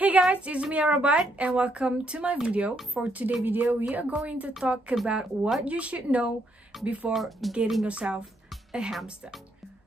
Hey guys, it's me Arabat and welcome to my video. For today's video, we are going to talk about what you should know before getting yourself a hamster.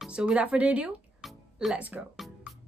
So without further ado, let's go.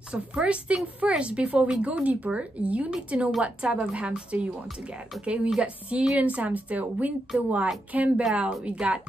So first thing first, before we go deeper, you need to know what type of hamster you want to get, okay? We got Syrian hamster, winter white, Campbell, we got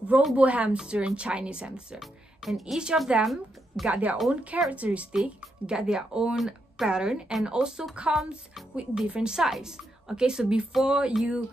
Robo hamster and Chinese hamster. And each of them got their own characteristic, got their own pattern and also comes with different size. Okay, so before you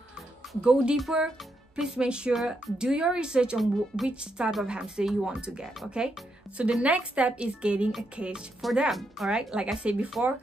go deeper, please make sure do your research on which type of hamster you want to get, okay? So the next step is getting a cage for them, all right? Like I said before,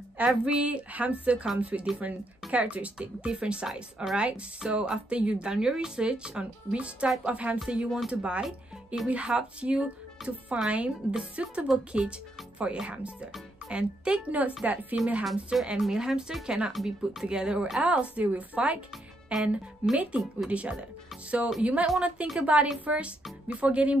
every hamster comes with different characteristic, different size, all right? So after you've done your research on which type of hamster you want to buy, it will help you to find the suitable cage for your hamster. And take notes that female hamster and male hamster cannot be put together or else they will fight and mating with each other. So you might want to think about it first before getting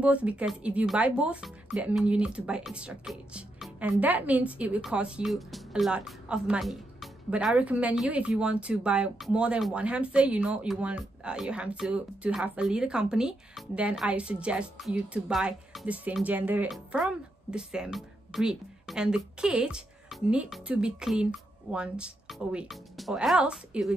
both because if you buy both, that means you need to buy extra cage. And that means it will cost you a lot of money. But I recommend you if you want to buy more than one hamster, you know, you want uh, your hamster to have a little company, then I suggest you to buy the same gender from the same breed. And the cage need to be cleaned once a week or else it will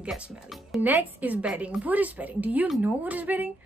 get smelly. Next is bedding. What is bedding? Do you know what is bedding?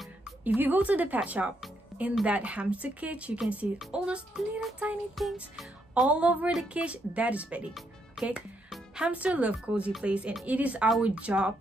If you go to the pet shop, in that hamster cage, you can see all those little tiny things all over the cage. That is bedding, okay? Hamster love cozy place and it is our job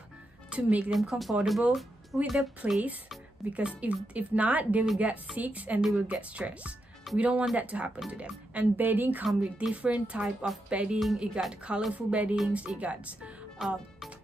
to make them comfortable with the place because if, if not, they will get sick and they will get stressed we don't want that to happen to them. And bedding come with different type of bedding. It got colorful beddings. It got uh,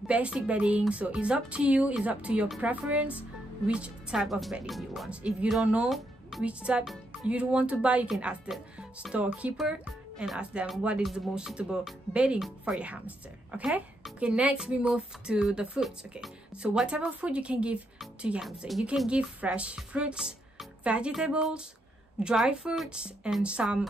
basic bedding. So it's up to you. It's up to your preference which type of bedding you want. If you don't know which type you want to buy you can ask the storekeeper and ask them what is the most suitable bedding for your hamster. Okay? Okay next we move to the foods okay so what type of food you can give to your hamster? You can give fresh fruits vegetables dry fruits and some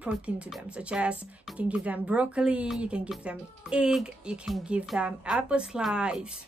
protein to them such as you can give them broccoli you can give them egg you can give them apple slice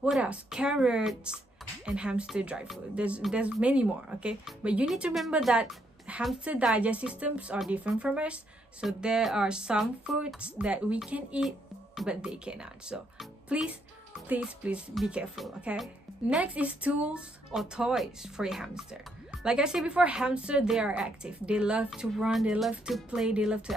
what else? Carrots and hamster dry food there's there's many more okay? But you need to remember that hamster digestive systems are different from us. So there are some foods that we can eat but they cannot. So please please please be careful okay? Next is tools or toys for your hamster like I said before, hamster, they are active. They love to run, they love to play, they love to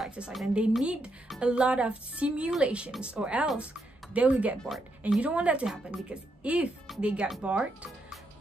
exercise, and they need a lot of simulations or else they will get bored. And you don't want that to happen because if they get bored,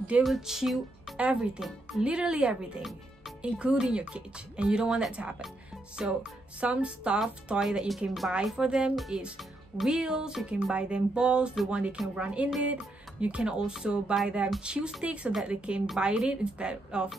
they will chew everything, literally everything, including your cage. And you don't want that to happen. So some stuff, toy that you can buy for them is wheels, you can buy them balls, the one they can run in it, you can also buy them chew sticks so that they can bite it instead of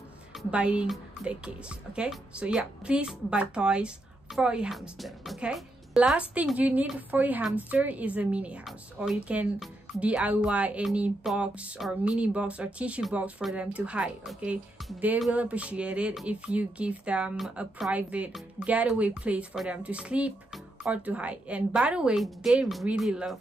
biting the cage okay? So yeah please buy toys for your hamster okay? Last thing you need for your hamster is a mini house or you can DIY any box or mini box or tissue box for them to hide okay? They will appreciate it if you give them a private getaway place for them to sleep or to hide. And by the way they really love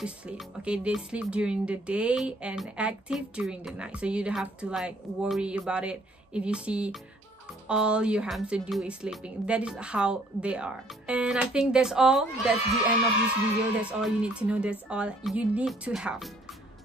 to sleep. Okay they sleep during the day and active during the night. So you don't have to like worry about it. If you see all your hamster do is sleeping. That is how they are. And i think that's all. That's the end of this video. That's all you need to know. That's all you need to have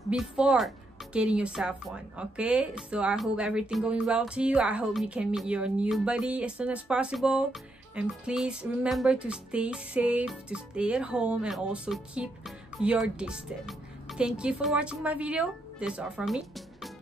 before getting yourself one okay? So i hope everything going well to you. I hope you can meet your new buddy as soon as possible. And please remember to stay safe to stay at home and also keep your distance. Thank you for watching my video. That's all from me.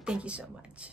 Thank you so much.